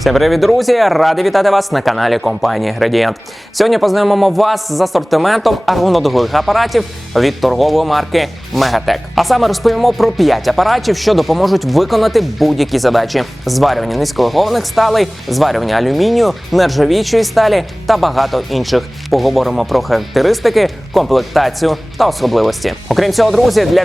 Всім привіт, друзі! Радий вітати вас на каналі компанії Градієнт. Сьогодні познайомимо вас з асортиментом аргонодових апаратів від торгової марки Мегатек. А саме розповімо про 5 апаратів, що допоможуть виконати будь-які задачі: зварювання низьколегованих сталей, зварювання алюмінію, нержавіючої сталі та багато інших. Поговоримо про характеристики, комплектацію та особливості. Окрім цього, друзі, для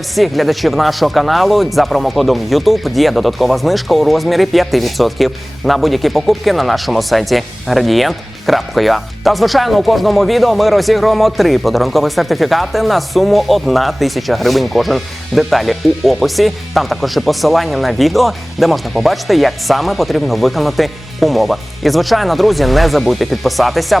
всіх глядачів нашого каналу за промокодом YouTube діє додаткова знижка у розмірі 5% на будь-які покупки на нашому сайті Gradient.ua. Та звичайно, у кожному відео ми розігруємо три подарункові сертифікати на суму 1 тисяча гривень кожен. Деталі у описі. Там також і посилання на відео, де можна побачити, як саме потрібно виконати умови. І звичайно, друзі, не забудьте підписатися,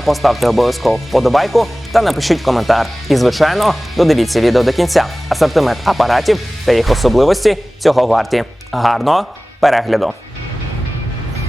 поставте обов'язково вподобайку та напишіть коментар. І звичайно, додивіться відео до кінця. Асортимент апаратів та їх особливості цього варті. Гарного перегляду!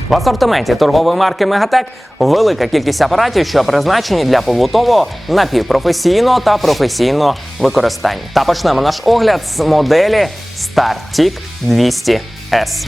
В асортименті торгової марки Мегатек велика кількість апаратів, що призначені для побутового, напівпрофесійного та професійного використання. Та почнемо наш огляд з моделі StarTIC 200S.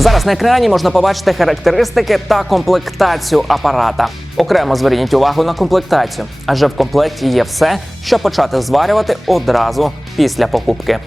Зараз на екрані можна побачити характеристики та комплектацію апарата. Окремо зверніть увагу на комплектацію, адже в комплекті є все, щоб почати зварювати одразу після покупки.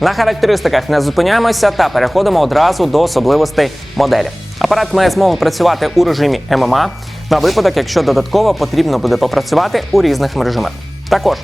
На характеристиках не зупиняємося та переходимо одразу до особливостей моделі. Апарат має змогу працювати у режимі ММА на випадок, якщо додатково потрібно буде попрацювати у різних режимах. Також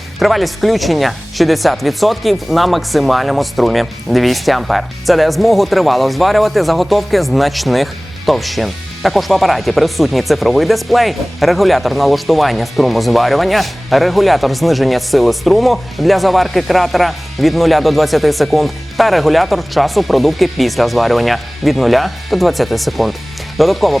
Тривалість включення 60% на максимальному струмі 200 А. Це дає змогу тривало зварювати заготовки значних товщин. Також в апараті присутній цифровий дисплей, регулятор налаштування струму зварювання, регулятор зниження сили струму для заварки кратера від 0 до 20 секунд та регулятор часу продувки після зварювання від 0 до 20 секунд. Додатково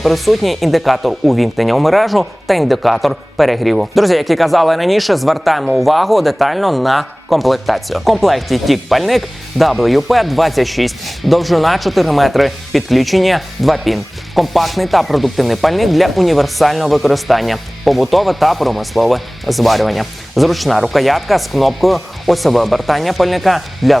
присутній індикатор увімкнення у мережу та індикатор перегріву. Друзі, як і казали раніше, звертаємо увагу детально на комплектацію. В комплекті тік пальник WP26, довжина 4 метри, підключення 2 пін. Компактний та продуктивний пальник для універсального використання, побутове та промислове зварювання. Зручна рукоятка з кнопкою осьове обертання пальника для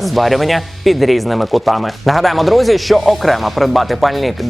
зварювання під різними кутами. Нагадаємо, друзі, що окремо придбати пальник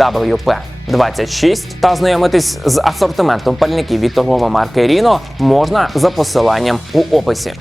WP26 та ознайомитись з асортиментом пальників від торгової марки Rino можна за посиланням у описі.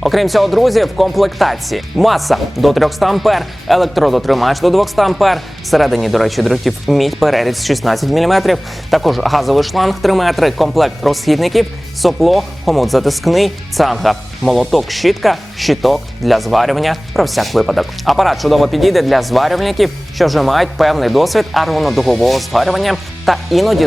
Окрім цього, друзі, в комплектації маса до 300 ампер, електродотримач до 200 ампер, всередині, до речі, дротів мідь, переріз 16 мм, також газовий шланг 3 метри, комплект розхідників, сопло, хомут затискний, цанга, молоток, щітка, щиток для зварювання про всяк випадок. Апарат чудово підійде для зварювальників, що вже мають певний досвід аргонодугового зварювання та іноді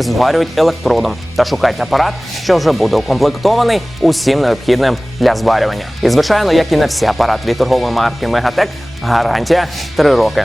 зварюють електродом. Та шукайте апарат, що вже буде укомплектований усім необхідним для зварювання. І звичайно, як і на всі апарати від торгової марки Мегатек, гарантія 3 роки.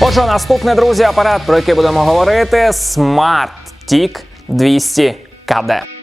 Отже, наступний друзі, апарат, про який будемо говорити, Smart TIC 200 KD.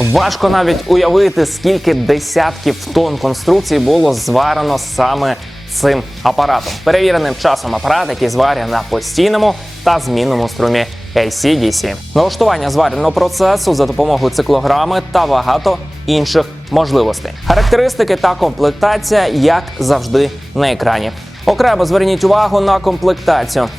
Важко навіть уявити, скільки десятків тонн конструкцій було зварено саме цим апаратом. Перевіреним часом апарат, який зварює на постійному та змінному струмі AC-DC. Налаштування зварювального процесу за допомогою циклограми та багато інших можливостей. Характеристики та комплектація, як завжди, на екрані. Окремо зверніть увагу на комплектацію,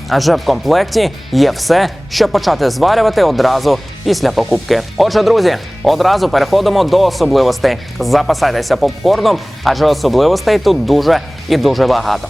адже в комплекті є все, щоб почати зварювати одразу після покупки. Отже, друзі, одразу переходимо до особливостей. Запасайтеся попкорном, адже особливостей тут дуже і дуже багато.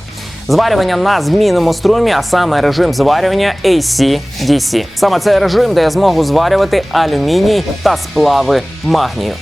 Зварювання на змінному струмі, а саме режим зварювання AC-DC. Саме цей режим дає змогу зварювати алюміній та сплави магнію.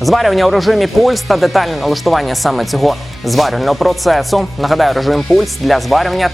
Зварювання у режимі пульс та детальне налаштування саме цього зварювального процесу. Нагадаю, режим пульс для зварювання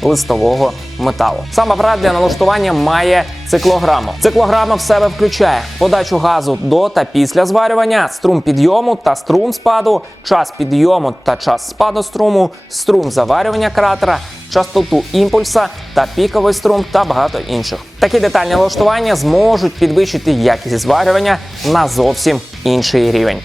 тонколистового металу. Сам апарат для налаштування має циклограму. Циклограма в себе включає подачу газу до та після зварювання, струм підйому та струм спаду, час підйому та час спаду струму, струм заварювання кратера, частоту імпульса та піковий струм та багато інших. Такі детальні налаштування зможуть підвищити якість зварювання на зовсім інший рівень.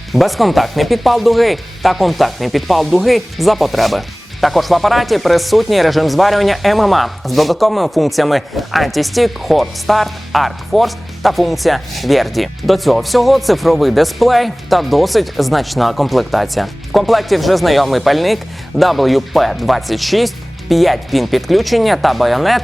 Безконтактний підпал дуги та контактний підпал дуги за потреби. Також в апараті присутній режим зварювання ММА з додатковими функціями Anti-Stick, Hot Start, Arc Force та функція Verdi. До цього всього цифровий дисплей та досить значна комплектація. В комплекті вже знайомий пальник WP26, 5 пін підключення та байонет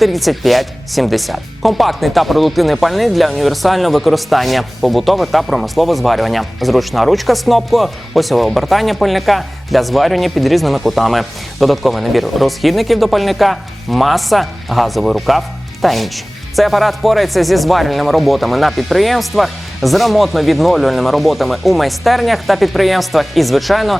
3570. Компактний та продуктивний пальник для універсального використання, побутове та промислове зварювання. Зручна ручка з кнопкою, осьове обертання пальника для зварювання під різними кутами. Додатковий набір розхідників до пальника, маса, газовий рукав та інші. Цей апарат впорається зі зварювальними роботами на підприємствах, з ремонтно-відновлювальними роботами у майстернях та підприємствах і, звичайно,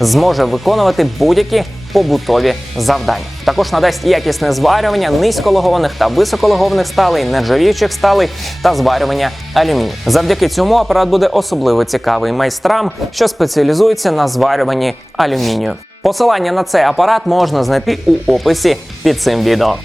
зможе виконувати будь-які побутові завдання. Також надасть якісне зварювання низькологованих та високологованих сталей, нержавіючих сталей та зварювання алюмінію. Завдяки цьому апарат буде особливо цікавий майстрам, що спеціалізується на зварюванні алюмінію. Посилання на цей апарат можна знайти у описі під цим відео.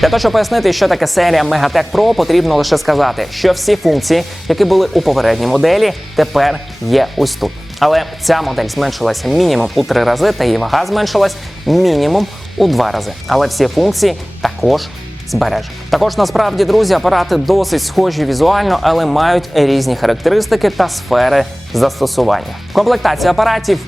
Для того, щоб пояснити, що таке серія Megatech Pro, потрібно лише сказати, що всі функції, які були у попередній моделі, тепер є ось тут. Але ця модель зменшилася мінімум у три рази, та її вага зменшилась мінімум у два рази. Але всі функції також збережені. Також насправді, друзі, апарати досить схожі візуально, але мають різні характеристики та сфери застосування. Комплектація апаратів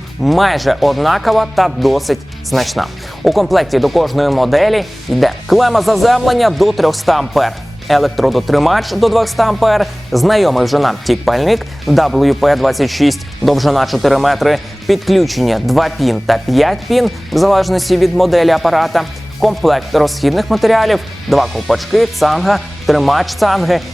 майже однакова та досить значна. У комплекті до кожної моделі йде клема заземлення до 300 А, електродотримач до 200 А, знайомий вже нам тік-пальник WP26, довжина 4 метри, підключення 2 пін та 5 пін, в залежності від моделі апарата, комплект розхідних матеріалів, два ковпачки, цанга, тримач цанги,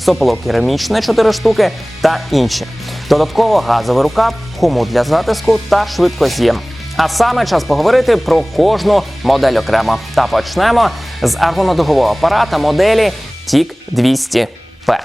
сополо керамічне 4 штуки та інші. Додатково газовий рукав, хомут для затиску та швидкоз'єм. А саме час поговорити про кожну модель окремо. Та почнемо з аргонодугового апарата моделі TIC 200 p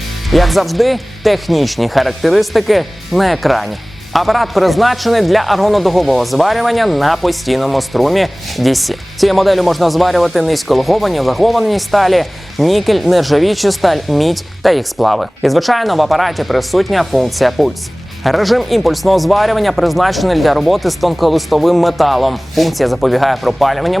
Як завжди, технічні характеристики на екрані. Апарат призначений для аргонодугового зварювання на постійному струмі DC. Цією моделлю можна зварювати низькологовані, леговані сталі, нікель, нержавічу сталь, мідь та їх сплави. І звичайно, в апараті присутня функція пульс. Режим імпульсного зварювання призначений для роботи з тонколистовим металом. Функція запобігає пропалюванню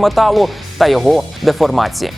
металу та його деформації.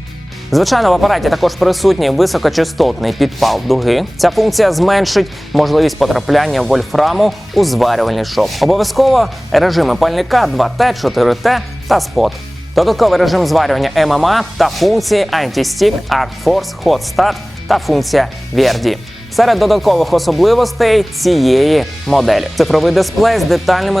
Звичайно, в апараті також присутній високочастотний підпал дуги. Ця функція зменшить можливість потрапляння вольфраму у зварювальний шов. Обов'язково режими пальника 2T, 4T та спот. Додатковий режим зварювання ММА та функції Anti-Stick, Arc Force, Hot Start та функція Verdi. Серед додаткових особливостей цієї моделі. Цифровий дисплей з детальними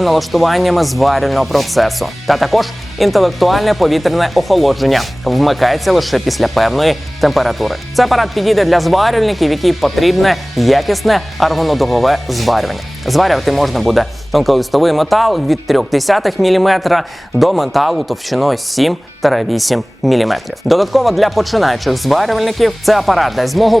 налаштуваннями зварювального процесу, та також інтелектуальне повітряне охолодження. Вмикається лише після певної температури. Цей апарат підійде для зварювальників, які потрібне якісне аргонодугове зварювання. Зварювати можна буде тонколистовий метал від 0,3 мм до металу товщиною 7-8 мм. Додатково для починаючих зварювальників цей апарат дасть змогу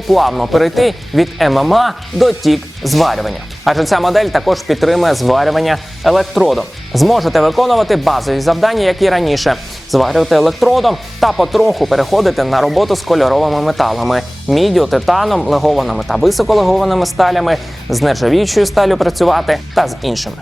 плавно перейти від ММА до тік зварювання. Адже ця модель також підтримує зварювання електродом. Зможете виконувати базові завдання, як і раніше, зварювати електродом та потроху переходити на роботу з кольоровими металами, міддю, титаном, легованими та високолегованими сталями, з нержавіючою сталю працювати та з іншими.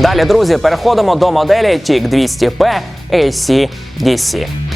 Далі, друзі, переходимо до моделі TIC 200P AC DC.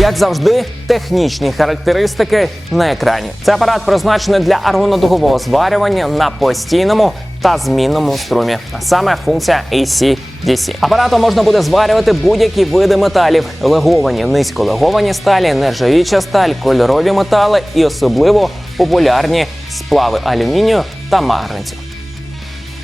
Як завжди, технічні характеристики на екрані. Цей апарат призначений для аргонодугового зварювання на постійному та змінному струмі, а саме функція AC-DC. Апаратом можна буде зварювати будь-які види металів: леговані, низьколеговані сталі, нержавіча сталь, кольорові метали і особливо популярні сплави алюмінію та марганцю.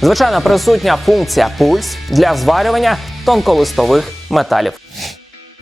Звичайно, присутня функція пульс для зварювання тонколистових металів.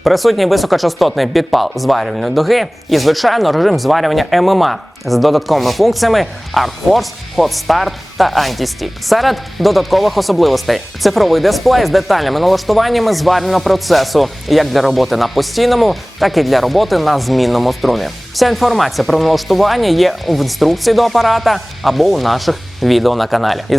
Присутній високочастотний підпал зварювальної дуги і, звичайно, режим зварювання ММА з додатковими функціями Arc Force, Hot Start та Anti-Stick. Серед додаткових особливостей цифровий дисплей з детальними налаштуваннями зварювального процесу, як для роботи на постійному, так і для роботи на змінному струмі. Вся інформація про налаштування є в інструкції до апарата або у наших відео на каналі. І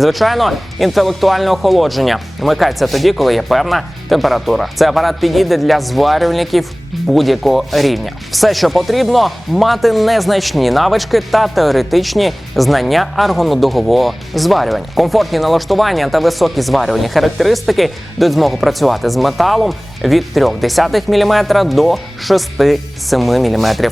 звичайно, інтелектуальне охолодження вмикається тоді, коли є певна температура. Цей апарат підійде для зварювальників будь-якого рівня. Все, що потрібно, мати незначні навички та теоретичні знання аргонодугового зварювання. Комфортні налаштування та високі зварювальні характеристики дають змогу працювати з металом від 0,3 мм до 6-7 мм.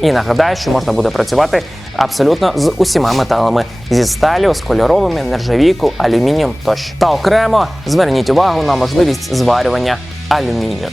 І нагадаю, що можна буде працювати абсолютно з усіма металами зі сталю, з кольоровими, нержавійку, алюмінієм тощо. Та окремо зверніть увагу на можливість зварювання алюмінію.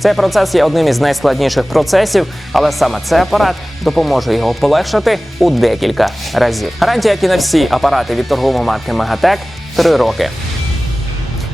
Цей процес є одним із найскладніших процесів, але саме цей апарат допоможе його полегшити у декілька разів. Гарантія, як і на всі апарати від торгової марки Мегатек 3 роки.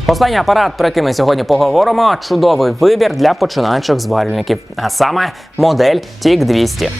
Останній апарат, про який ми сьогодні поговоримо, чудовий вибір для починаючих зварювальників, а саме модель TIC 200.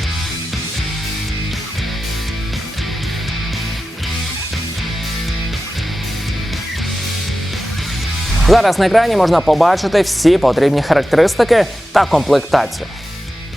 Зараз на екрані можна побачити всі потрібні характеристики та комплектацію.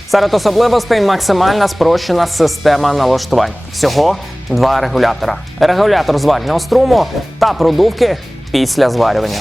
Серед особливостей максимальна спрощена система налаштувань. Всього два регулятора: регулятор зварювального струму та продувки після зварювання.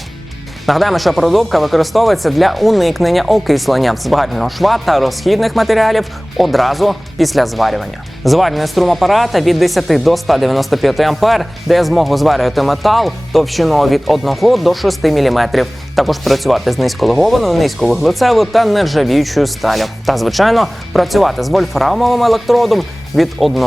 Нагадаємо, що продувка використовується для уникнення окислення зварювального шва та розхідних матеріалів одразу після зварювання. Зварювальний струм апарата від 10 до 195 А дає змогу зварювати метал товщиною від 1 до 6 мм. Також працювати з низьколегованою, низьковуглецевою та нержавіючою сталю. Та, звичайно, працювати з вольфрамовим електродом від 1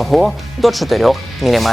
до 4 мм.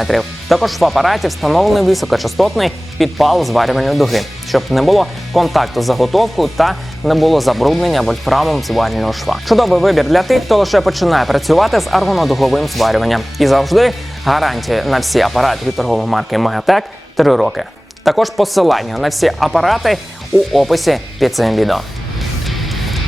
Також в апараті встановлений високочастотний підпал зварювальної дуги, щоб не було контакту з заготовкою та не було забруднення вольфрамом зварювального шва. Чудовий вибір для тих, хто лише починає працювати з аргонодуговим зварюванням. І завжди гарантія на всі апарати від торгової марки Megatech 3 роки. Також посилання на всі апарати у описі під цим відео.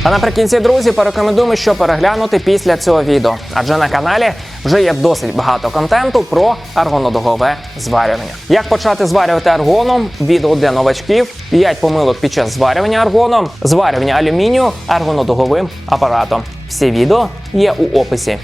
А наприкінці, друзі, порекомендуємо, що переглянути після цього відео, адже на каналі вже є досить багато контенту про аргонодугове зварювання. Як почати зварювати аргоном, відео для новачків, 5 помилок під час зварювання аргоном, зварювання алюмінію аргонодуговим апаратом. Всі відео є у описі.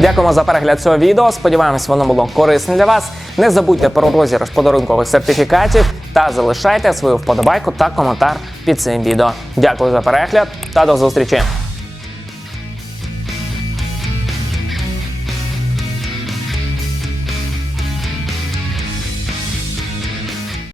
Дякуємо за перегляд цього відео. Сподіваємось, воно було корисне для вас. Не забудьте про розіграш подарункових сертифікатів та залишайте свою вподобайку та коментар під цим відео. Дякую за перегляд та до зустрічі!